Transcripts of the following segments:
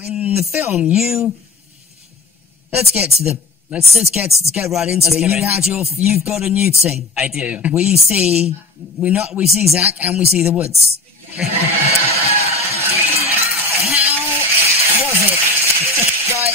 in the film, you let's get to the let's let's get let's get right into Let's it. You right had your you've got a nude scene. I do. We see we not we see Zach and we see the woods. How was it? Like,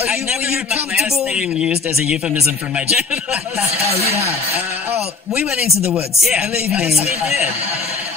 are I've you, never were you heard my last name used as a euphemism for my genitals. Oh, you have. Uh, oh, we went into the woods. yeah, Believe me. yes, we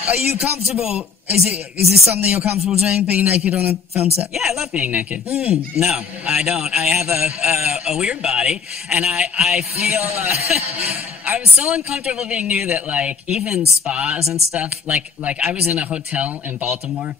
did. Are you comfortable? Is it is this something you're comfortable doing? Being naked on a film set? Yeah, I love being naked. Hmm. No, I don't. I have a, a, a weird body, and I, I feel uh, I'm so uncomfortable being nude that like even spas and stuff. Like like I was in a hotel in Baltimore,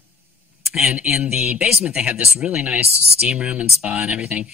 and in the basement they had this really nice steam room and spa and everything,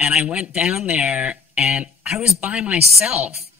and I went down there and I was by myself,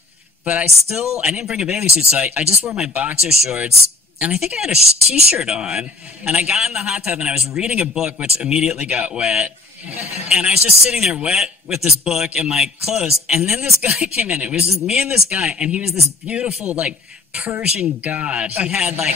but I still I didn't bring a bathing suit, so I, I just wore my boxer shorts and I think I had a sh- t-shirt on, and I got in the hot tub and I was reading a book, which immediately got wet. And I was just sitting there wet with this book and my clothes. And then this guy came in. It was just me and this guy, and he was this beautiful, like, Persian god. He had, like,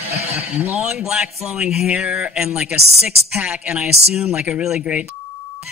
long black flowing hair and, like, a six pack, and I assume, like, a really great.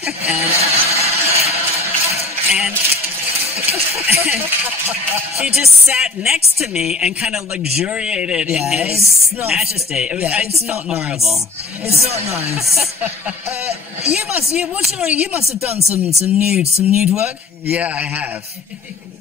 And. And he just sat next to me and kind of luxuriated Yeah, in his it's not. majesty. It was, yeah, I it's just not felt nice. horrible. It's not nice. uh, you must. You, what's your, you must have done some some nude some nude work. Yeah, I have.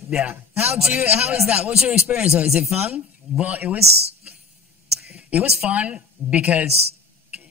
Yeah. How do you? How is that? What's your experience? of it? Is it fun? Well, it was it was fun because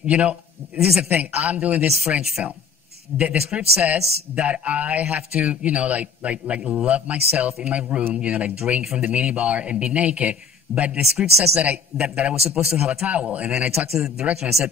you know this is the thing. I'm doing this French film. The, the script says that I have to, you know, like like like love myself in my room, you know, like drink from the mini bar and be naked. But the script says that I that, that I was supposed to have a towel. And then I talked to the director and I said,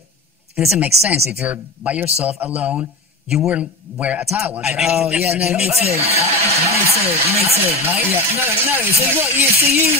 it doesn't make sense if you're by yourself alone. You wouldn't wear a towel. I said, I- Oh yeah, no, me too. me too. Me too. Right? Yeah. No, no. So what? You so you.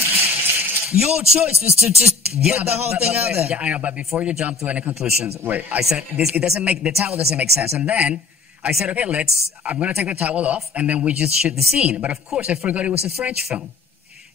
Your choice was to just put the but- whole but- thing but out wait, there. Yeah, I know, but before you jump to any conclusions, wait. I said this. It doesn't make the towel doesn't make sense. And then I said, okay, let's. I'm gonna take the towel off, and then we just shoot the scene. But of course, I forgot it was a French film.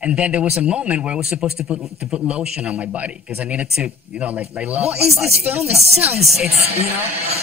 And then there was a moment where I was supposed to put to put lotion on my body because I needed to, you know, like like love. What is this body. film? It sounds. It's you know,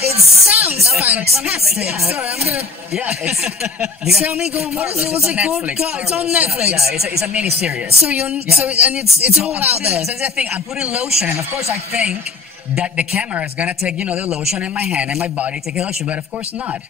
It sounds fantastic. Yeah. Sorry, I'm gonna. yeah. It's. Tell me, go on, what is it? What's it's it on called? Netflix, it's on Carlos, yeah, Netflix. Yeah, it's a, it's a mini series. So you're so and it's it's all I'm out putting- there. So that's the thing. I'm putting lotion, and of course, I think that the camera is gonna take, you know, the lotion in my hand and my body take the lotion, but of course not.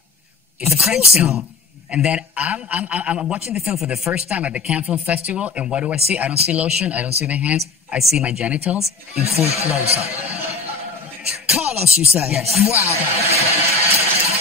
It's Of a French film. not. And then I'm, I'm, I'm, watching the film for the first time at the Cannes Film Festival, and what do I see? I don't see lotion, I don't see the hands, I see my genitals in full close up. Carlos, you say? Yes. Wow.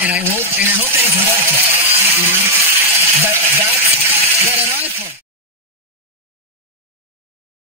And I hope, and I hope that it's worth it. You know? But